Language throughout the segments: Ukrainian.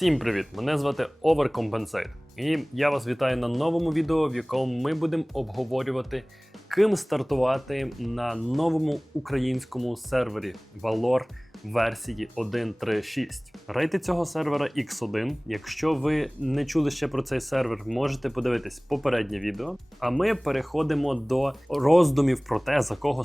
Всім привіт! Мене звати Overcompensate. І я вас вітаю на новому відео, в якому ми будемо обговорювати, ким стартувати на новому українському сервері Valor версії 1.3.6. Рейти цього сервера X1. Якщо ви не чули ще про цей сервер, можете подивитись попереднє відео. А ми переходимо до роздумів про те, за кого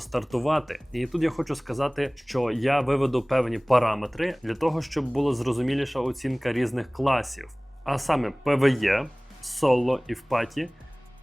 стартувати. І тут я хочу сказати, що я виведу певні параметри для того, щоб була зрозуміліша оцінка різних класів, а саме PvE, соло і в паті,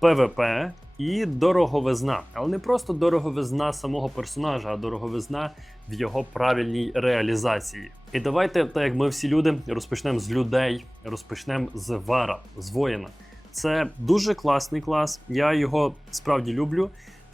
PvP і дороговизна. Але не просто дороговизна самого персонажа, а дороговизна в його правильній реалізації. І давайте, так як ми всі люди, розпочнемо з людей, розпочнемо з вара, з воїна. Це дуже класний клас. Я його справді люблю.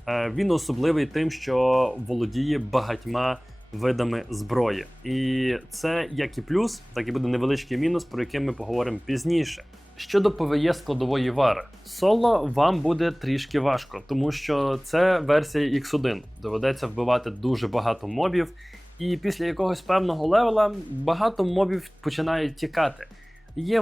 Е, Він особливий тим, що володіє багатьма видами зброї. І це як і плюс, так і буде невеличкий мінус, про який ми поговоримо пізніше. Щодо ПВЄ складової вари, соло вам буде трішки важко, тому що це версія X1. Доведеться вбивати дуже багато мобів, і після якогось певного левела багато мобів починають тікати. Є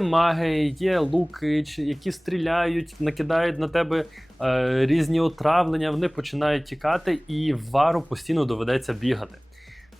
маги, є луки, які стріляють, накидають на тебе е, різні отравлення, вони починають тікати, і вару постійно доведеться бігати.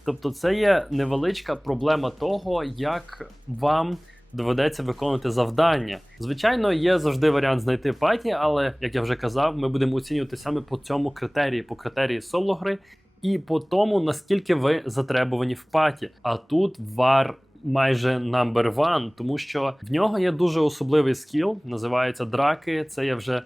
Тобто, це є невеличка проблема того, як вам доведеться виконувати завдання. Звичайно, є завжди варіант знайти паті, але як я вже казав, ми будемо оцінювати саме по цьому критерії, по критерії соло гри і по тому, наскільки ви затребувані в паті. А тут вар. Майже number one, тому що в нього є дуже особливий скіл, називається драки. Це є вже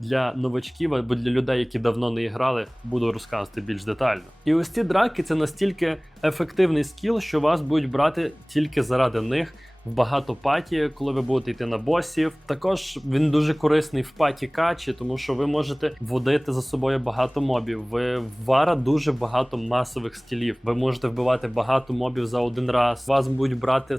для новачків або для людей, які давно не грали, буду розказувати більш детально. І ось ці драки це настільки ефективний скіл, що вас будуть брати тільки заради них в багато паті, коли ви будете йти на босів. Також він дуже корисний в паті качі, тому що ви можете водити за собою багато мобів. Ви в вара дуже багато масових стілів. Ви можете вбивати багато мобів за один раз. Вас будуть брати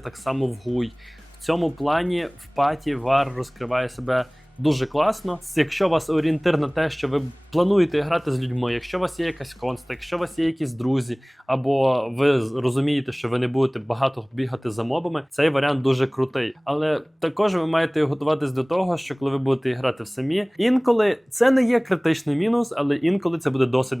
так само в гуй. В цьому плані в паті вар розкриває себе. Дуже класно. Якщо у вас орієнтир на те, що ви плануєте грати з людьми, якщо у вас є якась конста, якщо у вас є якісь друзі, або ви розумієте, що ви не будете багато бігати за мобами, цей варіант дуже крутий. Але також ви маєте готуватись до того, що коли ви будете грати в самі, інколи це не є критичний мінус, але інколи це буде досить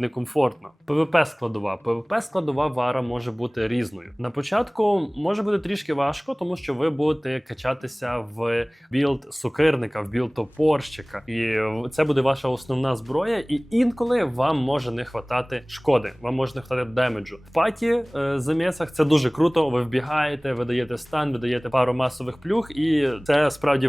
некомфортно. ПВП складова. ПВП складова вара може бути різною. На початку може бути трішки важко, тому що ви будете качатися в білд сукирника, в білд топорщика, і це буде ваша основна зброя. І інколи вам може не хватати шкоди, вам може не хватати демеджу. В паті е, замісах це дуже круто. Ви вбігаєте, ви даєте стан, ви даєте пару масових плюх, і це справді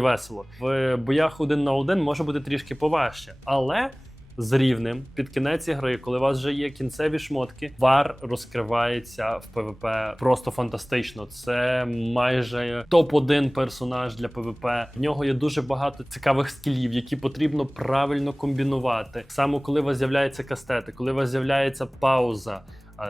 весело. В боях один на один може бути трішки поважче, але. З рівнем під кінець гри, коли у вас вже є кінцеві шмотки, вар розкривається в ПВП просто фантастично. Це майже топ-1 персонаж для ПВП. В нього є дуже багато цікавих скілів, які потрібно правильно комбінувати. Саме коли у вас з'являються кастети, коли у вас з'являється пауза.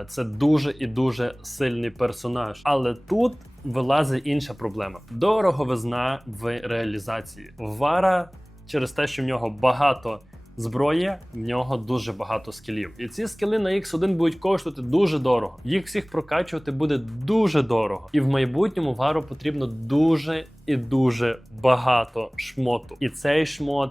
Це дуже і дуже сильний персонаж. Але тут вилазить інша проблема: дороговизна в реалізації. Вара через те, що в нього багато зброї, в нього дуже багато скілів. І ці скіли на X1 будуть коштувати дуже дорого. Їх всіх прокачувати буде дуже дорого. І в майбутньому вару потрібно дуже і дуже багато шмоту. І цей шмот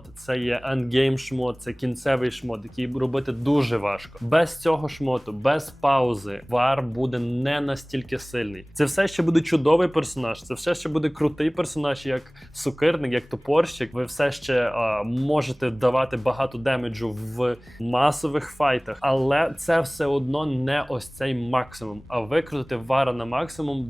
це є ендгейм шмот, це кінцевий шмот, який робити дуже важко. Без цього шмоту, без паузи, вар буде не настільки сильний. Це все ще буде чудовий персонаж. Це все ще буде крутий персонаж, як сукирник, як топорщик. Ви все ще а, можете давати багато демеджу в масових файтах, але це все одно не ось цей максимум. А викрутити вара на максимум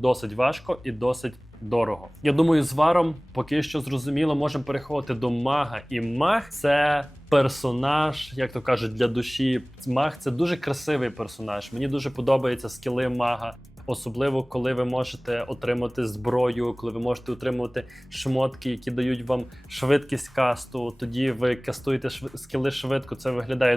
досить важко і досить. Дорого. Я думаю, з варом поки що зрозуміло, можемо переходити до мага. І маг це персонаж, як то кажуть, для душі. Маг це дуже красивий персонаж. Мені дуже подобаються скіли мага. Особливо, коли ви можете отримати зброю, коли ви можете отримувати шмотки, які дають вам швидкість касту. Тоді ви кастуєте скіли швидко. Це виглядає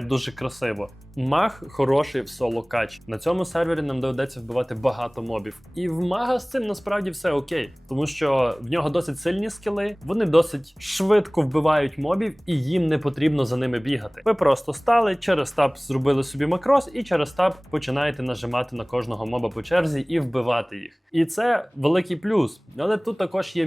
дуже красиво. Маг хороший в соло кач. На цьому сервері нам доведеться вбивати багато мобів. І в мага з цим насправді все окей, тому що в нього досить сильні скіли, вони досить швидко вбивають мобів, і їм не потрібно за ними бігати. Ви просто стали через таб, зробили собі макрос, і через таб починаєте нажимати на кожного моба по черзі базі і вбивати їх. І це великий плюс. Але тут також є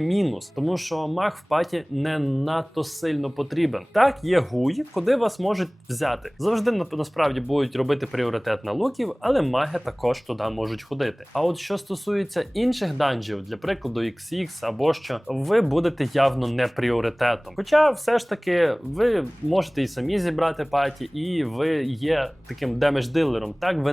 мінус, тому що маг в паті не надто сильно потрібен. Так, є гуй, куди вас можуть взяти. Завжди насправді будуть робити пріоритет на луків, але маги також туди можуть ходити. А от що стосується інших данжів, для прикладу XX або що, ви будете явно не пріоритетом. Хоча все ж таки ви можете і самі зібрати паті, і ви є таким демедж дилером. Так, ви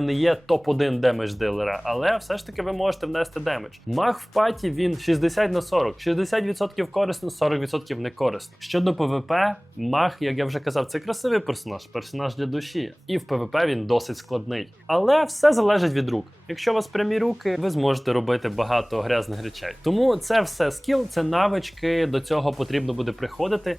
не є топ-1 демедж дилера, але все ж таки ви можете внести демедж. Маг в паті він 60 на 40, 60% корисно, 40% не корисно. Щодо ПВП, маг, як я вже казав, це красивий персонаж, персонаж для душі. І в ПВП він досить складний. Але все залежить від рук. Якщо у вас прямі руки, ви зможете робити багато грязних речей. Тому це все скіл, це навички. До цього потрібно буде приходити.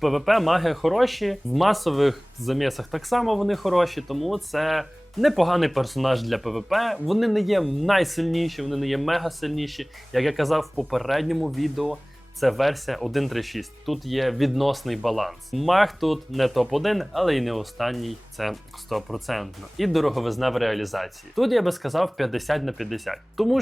ПВП маги хороші, в масових замісах так само вони хороші, тому це. Непоганий персонаж для ПВП. Вони не є найсильніші, вони не є мега сильніші. Як я казав в попередньому відео, це версія 1.3.6. Тут є відносний баланс. Маг тут не топ-1, але й не останній. Це 100%. І дороговизна в реалізації. Тут я би сказав 50 на 50. Тому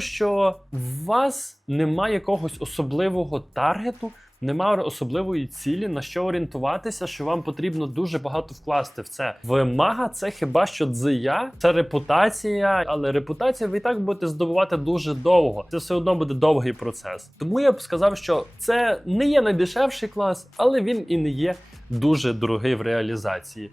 що у вас немає якогось особливого таргету. Немає особливої цілі на що орієнтуватися, що вам потрібно дуже багато вкласти в це. В мага це хіба що дзия, це репутація, але репутацію ви і так будете здобувати дуже довго. Це все одно буде довгий процес. Тому я б сказав, що це не є найдешевший клас, але він і не є дуже дорогий в реалізації.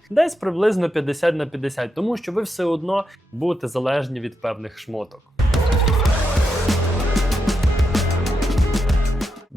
Десь приблизно 50 на 50, тому що ви все одно будете залежні від певних шмоток.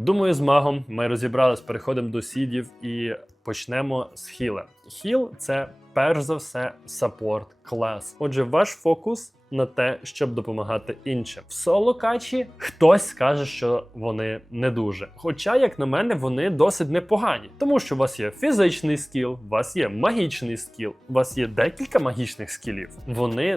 Думаю, з магом ми розібрались, переходимо до сідів і почнемо з хіла. Хіл це перш за все саппорт клас. Отже, ваш фокус на те, щоб допомагати іншим. В соло качі хтось скаже, що вони не дуже. Хоча, як на мене, вони досить непогані, тому що у вас є фізичний скіл, у вас є магічний скіл, у вас є декілька магічних скілів. Вони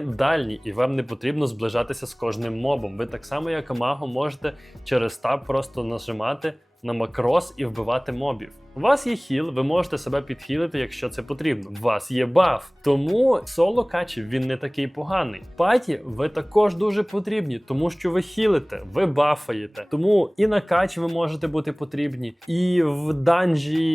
дальні, і вам не потрібно зближатися з кожним мобом. Ви так само, як і магом, можете через таб просто нажимати на макрос і вбивати мобів. У вас є хіл, ви можете себе підхілити, якщо це потрібно. У вас є баф. Тому соло качів він не такий поганий. Паті ви також дуже потрібні, тому що ви хілите, ви бафаєте. Тому і на кач ви можете бути потрібні, і в данжі,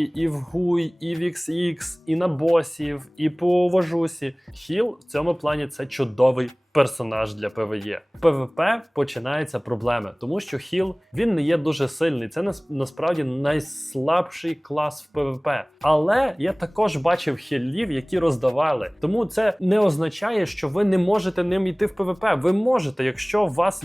і в гуй, і в XX, і на босів, і по важусі. Хіл в цьому плані це чудовий. Персонаж для ПВЕ. ПВП починаються проблеми, тому що хіл він не є дуже сильний. Це насправді найслабший клас в ПВП. Але я також бачив хілів, які роздавали. Тому це не означає, що ви не можете ним йти в ПВП. Ви можете, якщо у вас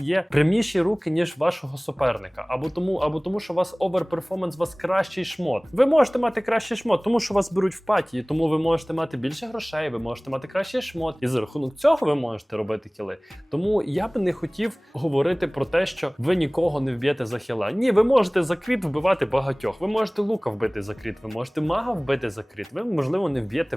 є пряміші руки, ніж вашого суперника, або тому, або тому, що у вас оверперформанс, у вас кращий шмот. Ви можете мати кращий шмот, тому що вас беруть в патії, тому ви можете мати більше грошей, ви можете мати кращий шмот, і за рахунок цього ви можете робити кіли. Тому я би не хотів говорити про те, що ви нікого не вб'єте за хіла. Ні, ви можете за кріт вбивати багатьох. Ви можете лука вбити за кріт, ви можете мага вбити за кріт. Ви можливо не вб'єте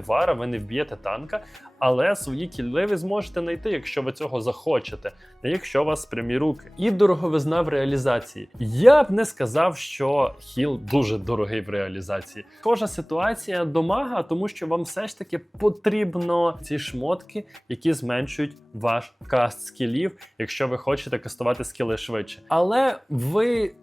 вара, ви не вб'єте танка, але свої кілли ви зможете знайти, якщо ви цього захочете, якщо у вас прямі руки. І дороговизна в реалізації. Я б не сказав, що хіл дуже дорогий в реалізації. Схожа ситуація до мага, тому що вам все ж таки потрібно ці шмотки, які зменшують ваш каст скілів, якщо ви хочете кастувати скіли швидше. Але ви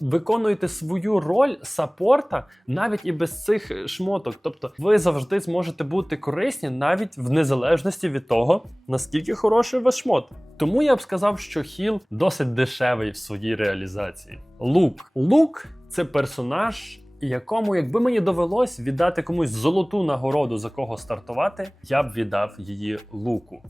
виконуєте свою роль саппорта навіть і без цих шмоток. Тобто ви завжди зможете бути корисні навіть в незалежності від того, наскільки хороший ваш шмот. Тому я б сказав, що хіл досить дешевий в своїй реалізації. Лук. Лук це персонаж. Якому, якби мені довелось віддати комусь золоту нагороду за кого стартувати, я б віддав її луку.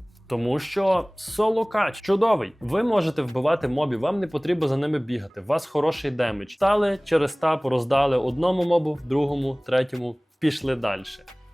Тому що соло-кач чудовий. Ви можете вбивати мобів, вам не потрібно за ними бігати. У вас хороший демедж. Стали через тап, роздали одному мобу, другому, третьому, пішли далі.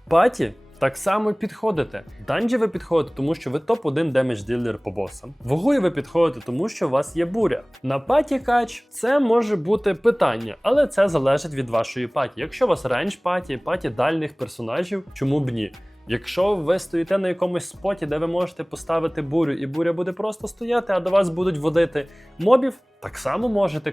Паті так само підходите. Данжі ви підходите, тому що ви топ-1 демедж дилер по босам. В гуї ви підходите, тому що у вас є буря. На паті кач це може бути питання, але це залежить від вашої паті. Якщо у вас рейндж паті, паті дальних персонажів, чому б ні? Якщо ви стоїте на якомусь споті, де ви можете поставити бурю, і буря буде просто стояти, а до вас будуть водити мобів, так само можете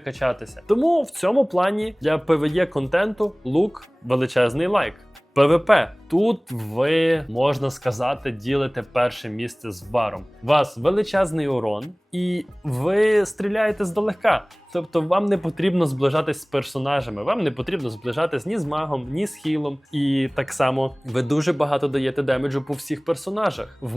качатися. Тому в цьому плані для PvE контенту лук величезний лайк. ПВП. Тут ви можна сказати ділите перше місце з варом. У вас величезний урон, і ви стріляєте здалека. Тобто вам не потрібно зближатись з персонажами, вам не потрібно зближатись ні з магом, ні з хілом. І так само ви дуже багато даєте демеджу по всіх персонажах. В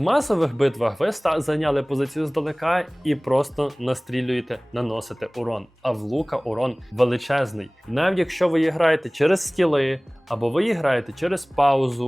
масових битвах ви зайняли позицію здалека і просто настрілюєте, наносите урон. А в лука урон величезний. Навіть якщо ви граєте через скіли, або ви граєте через паузу.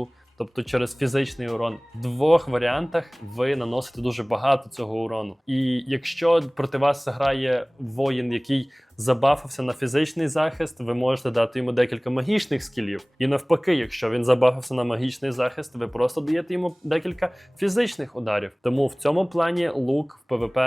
Тобто через фізичний урон в двох варіантах ви наносите дуже багато цього урону. І якщо проти вас грає воїн, який забафався на фізичний захист, ви можете дати йому декілька магічних скілів. І навпаки, якщо він забафався на магічний захист, ви просто даєте йому декілька фізичних ударів. Тому в цьому плані лук в ПВП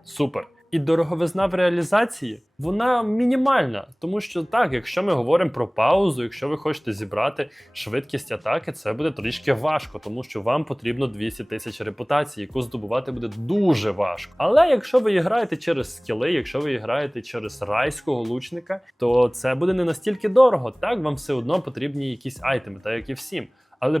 супер. І дороговизна в реалізації вона мінімальна, тому що так, якщо ми говоримо про паузу, якщо ви хочете зібрати швидкість атаки, це буде трішки важко, тому що вам потрібно 200 тисяч репутацій, яку здобувати буде дуже важко. Але якщо ви граєте через скіли, якщо ви граєте через райського лучника, то це буде не настільки дорого. Так, вам все одно потрібні якісь айтеми, так як і всім. Але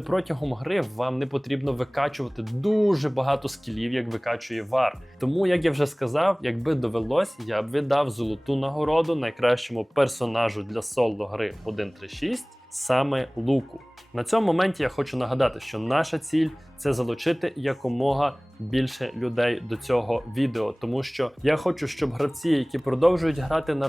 протягом гри вам не потрібно викачувати дуже багато скілів, як викачує вар. Тому, як я вже сказав, якби довелось, я б віддав золоту нагороду найкращому персонажу для соло гри 1.3.6 саме луку. На цьому моменті я хочу нагадати, що наша ціль це залучити якомога більше людей до цього відео, тому що я хочу, щоб гравці, які продовжують грати на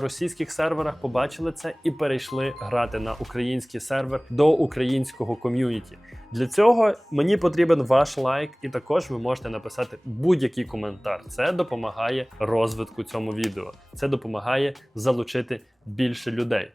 російських серверах, побачили це і перейшли грати на український сервер до українського ком'юніті. Для цього мені потрібен ваш лайк, і також ви можете написати будь-який коментар. Це допомагає розвитку цьому відео. Це допомагає залучити більше людей.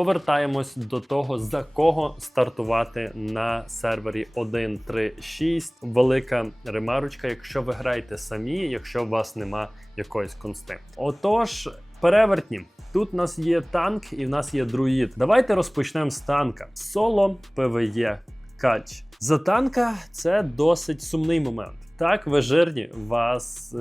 Повертаємось до того, за кого стартувати на сервері 1.3.6. Велика ремарочка, якщо ви граєте самі, якщо у вас нема якоїсь консти. Отож, перевертні. Тут у нас є танк і в нас є друїд. Давайте розпочнемо з танка. Соло ПВЕ кач. За танка це досить сумний момент. Так, ви жирні, вас е,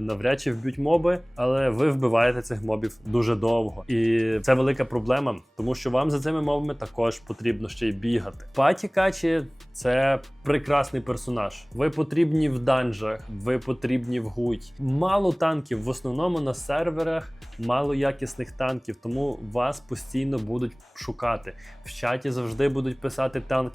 навряд чи вб'ють моби, але ви вбиваєте цих мобів дуже довго. І це велика проблема, тому що вам за цими мобами також потрібно ще й бігати. Паті Качі це прекрасний персонаж. Ви потрібні в данжах, ви потрібні в гуть. Мало танків в основному на серверах, мало якісних танків, тому вас постійно будуть шукати. В чаті завжди будуть писати танк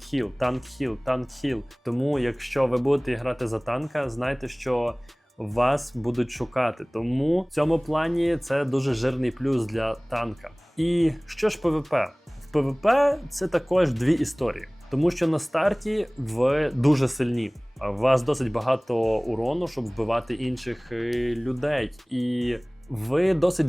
хіл, танк хіл, танк хіл. Тому, якщо ви будете грати за танка, знайте, що вас будуть шукати. Тому в цьому плані це дуже жирний плюс для танка. І що ж ПВП? В ПВП це також дві історії. Тому що на старті ви дуже сильні. У вас досить багато урону, щоб вбивати інших е, людей. І ви досить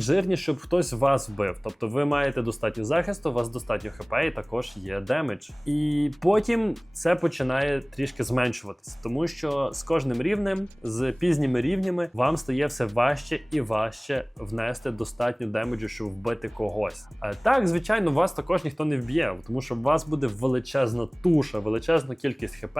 жирні, щоб хтось вас вбив. Тобто ви маєте достатньо захисту, у вас достатньо хп і також є демедж. І потім це починає трішки зменшуватися, тому що з кожним рівнем, з пізніми рівнями, вам стає все важче і важче внести достатньо демеджу, щоб вбити когось. А так, звичайно, вас також ніхто не вб'є, тому що у вас буде величезна туша, величезна кількість хп,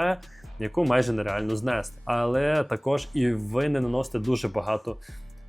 яку майже нереально знести. Але також і ви не наносите дуже багато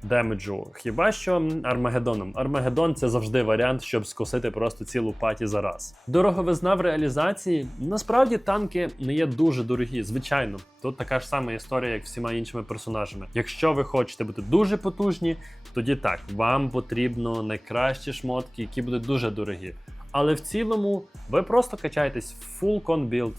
демеджу. Хіба що Армагеддоном. Армагеддон це завжди варіант, щоб скосити просто цілу паті за раз. Дороговизна в реалізації. Насправді танки не є дуже дорогі, звичайно. Тут така ж сама історія, як всіма іншими персонажами. Якщо ви хочете бути дуже потужні, тоді так, вам потрібно найкращі шмотки, які будуть дуже дорогі. Але в цілому ви просто качаєтесь в full con build,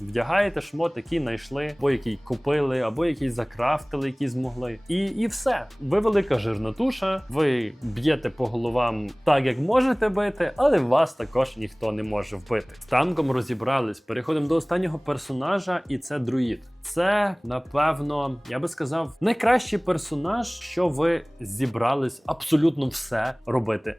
вдягаєте шмот, який знайшли, або який купили, або який закрафтили, який змогли. І, і все. Ви велика жирна туша, ви б'єте по головам так, як можете бити, але вас також ніхто не може вбити. З танком розібрались. Переходимо до останнього персонажа, і це друїд. Це, напевно, я би сказав, найкращий персонаж, що ви зібрались абсолютно все робити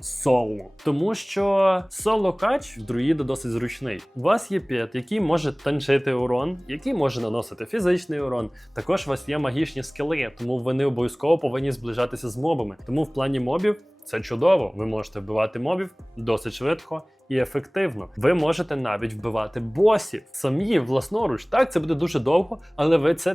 соло. Тому що соло кач в друїда досить зручний. У вас є пет, який може танчити урон, який може наносити фізичний урон. Також у вас є магічні скіли, тому ви не обов'язково повинні зближатися з мобами. Тому в плані мобів це чудово. Ви можете вбивати мобів досить швидко і ефективно. Ви можете навіть вбивати босів самі власноруч. Так, це буде дуже довго, але ви це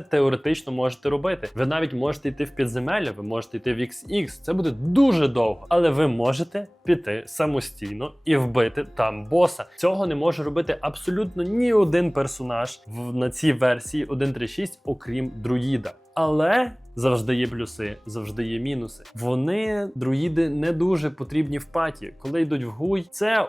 теоретично можете робити. Ви навіть можете йти в підземелля, ви можете йти в XX. Це буде дуже довго, але ви можете піти самостійно і вбити там боса. Цього не може робити абсолютно ні один персонаж в на цій версії 1.3.6, окрім друїда. Але завжди є плюси, завжди є мінуси. Вони, друїди, не дуже потрібні в паті. Коли йдуть в гуй, це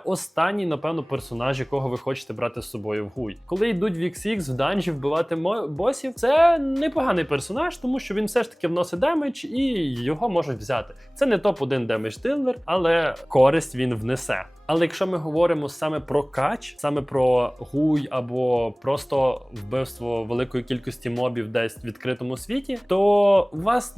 останній, напевно, персонаж, якого ви хочете брати з собою в гуй. Коли йдуть в XX, в данжі вбивати босів, це непоганий персонаж, тому що він все ж таки вносить демедж і його можуть взяти. Це не топ-1 демедж дилер, але користь він внесе. Але якщо ми говоримо саме про кач, саме про гуй або просто вбивство великої кількості мобів десь в відкритому світі, то вас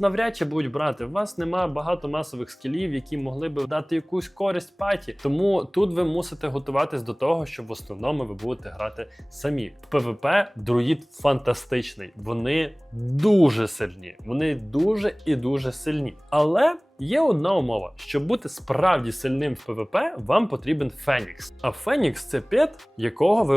навряд чи будуть брати. У вас нема багато масових скілів, які могли би дати якусь користь паті. Тому тут ви мусите готуватись до того, що в основному ви будете грати самі. В ПВП друїд фантастичний. Вони дуже сильні. Вони дуже і дуже сильні. Але Є одна умова: щоб бути справді сильним в ПВП, вам потрібен Фенікс. А Фенікс це пет, якого ви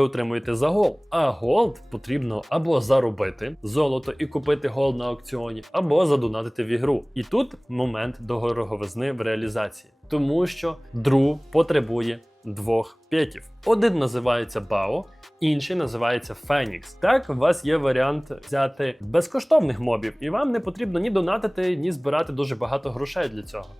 отримуєте за гол. А голд потрібно або заробити золото і купити гол на аукціоні, або задонатити в ігру. І тут момент дороговизни в реалізації, тому що дру потребує двох п'ятів. Один називається Бао, інший називається Фенікс. Так, у вас є варіант взяти безкоштовних мобів, і вам не потрібно ні донатити, ні збирати дуже багато грошей для цього.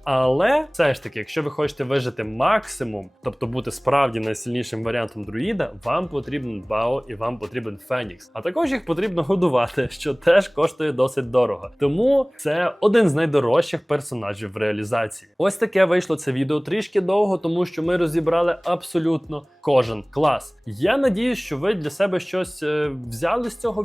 Але все ж таки, якщо ви хочете вижити максимум, тобто бути справді найсильнішим варіантом друїда, вам потрібен Бао і вам потрібен Фенікс. А також їх потрібно годувати, що теж коштує досить дорого. Тому це один з найдорожчих персонажів в реалізації. Ось таке вийшло це відео трішки довго, тому що ми розібрали абсолютно кожен клас. Я надіюсь, що ви для себе щось е, взяли з цього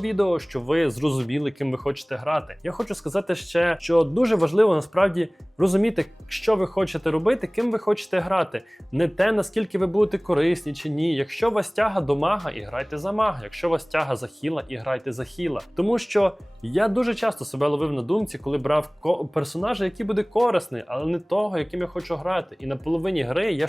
відео, що ви зрозуміли, ким ви хочете грати. Я хочу сказати ще, що дуже важливо насправді розуміти, що ви хочете робити, ким ви хочете грати. Не те, наскільки ви будете корисні чи ні. Якщо вас тяга до мага, і грайте за мага. Якщо вас тяга за хіла, і грайте за хіла. Тому що я дуже часто себе ловив на думці, коли брав ко- персонажа, який буде корисний, але не того, яким я хочу грати. І на половині гри я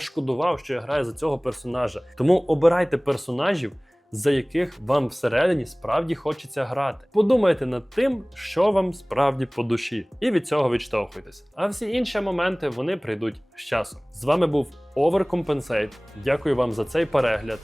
шкодував, що я граю за цього персонажа. Тому обирайте персонажів. За яких вам всередині справді хочеться грати. Подумайте над тим, що вам справді по душі, і від цього відштовхуйтесь. А всі інші моменти вони прийдуть з часом. З вами був Overcompensate. Дякую вам за цей перегляд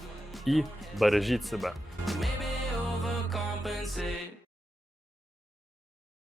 і бережіть себе.